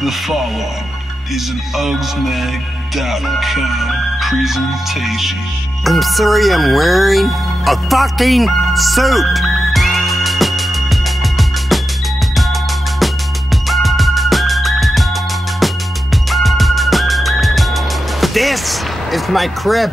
The following is an UGSMag.com presentation. I'm sorry I'm wearing a fucking suit. This is my crib.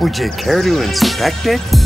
Would you care to inspect it?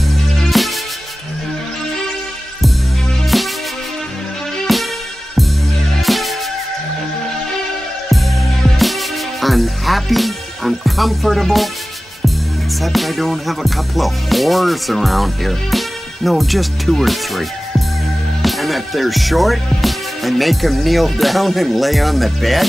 Happy, I'm comfortable, except I don't have a couple of whores around here. No, just two or three. And if they're short, I make them kneel down and lay on the bed.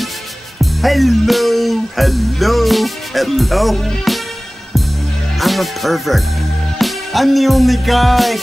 Hello, hello, hello. I'm a pervert. I'm the only guy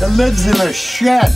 that lives in a shed.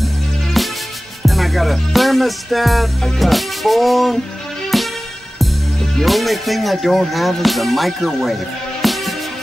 And I got a thermostat, I got a phone. The only thing I don't have is a microwave.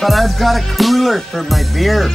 But I've got a cooler for my beer.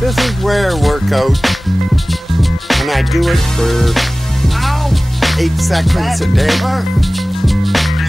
This is where I work out. And I do it for ow, eight seconds a day.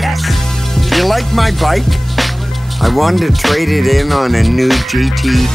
Yes. Do you like my bike? I wanted to trade it in on a new GT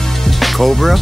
Cobra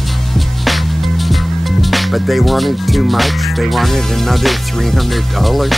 but they wanted too much. They wanted another $300.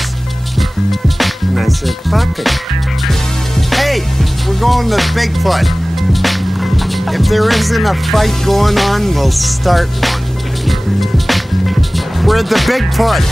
And I said, fuck it. Hey, we're going to Bigfoot. If there isn't a fight going on, we'll start one. We're at the Bigfoot,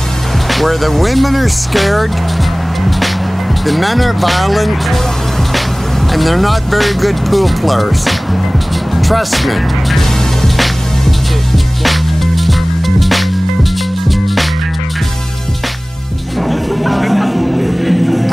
where the women are scared, the men are violent, and they're not very good pool players. Trust me.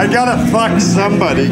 I gotta fuck somebody.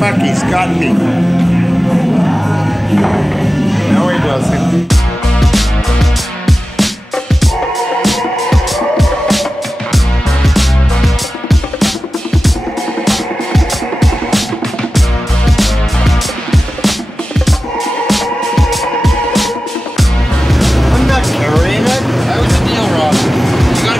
Fuck, he's got me. No, he doesn't.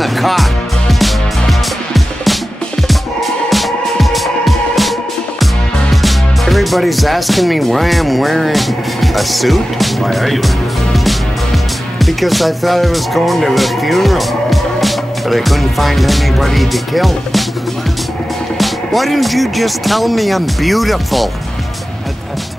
The cock. Everybody's asking me why I'm wearing a suit Why are you because I thought I was going to a funeral, but I couldn't find anybody to kill. Why didn't you just tell me I'm beautiful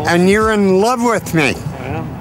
and you're in love with me? Every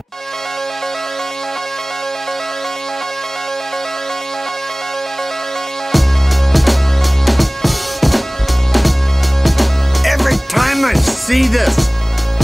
see this,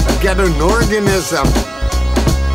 I get an organism.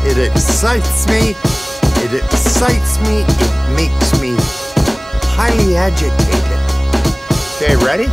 It excites me. It excites me. It makes me highly agitated. Okay, ready?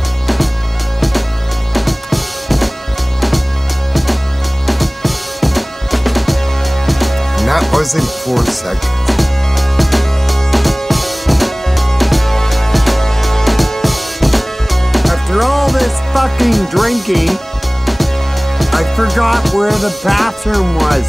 That wasn't four seconds. After all this fucking drinking, I forgot where the bathroom was.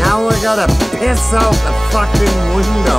Now I gotta piss out the fucking window.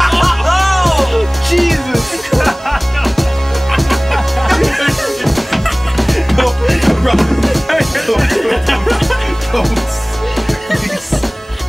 Oh, oh Jesus!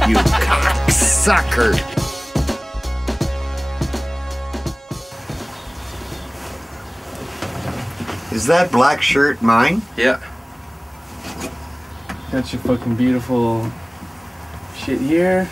You cocksucker. Is that black shirt mine? Yeah. Got your fucking beautiful shit here.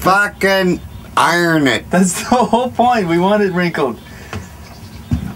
Fucking iron it. That's the whole point. We want it wrinkled.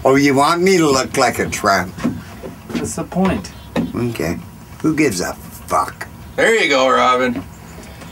Oh, you want me to look like a tramp? That's the point. Okay. Who gives a fuck? There you go, Robin.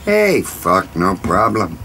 Hey, fuck, no problem.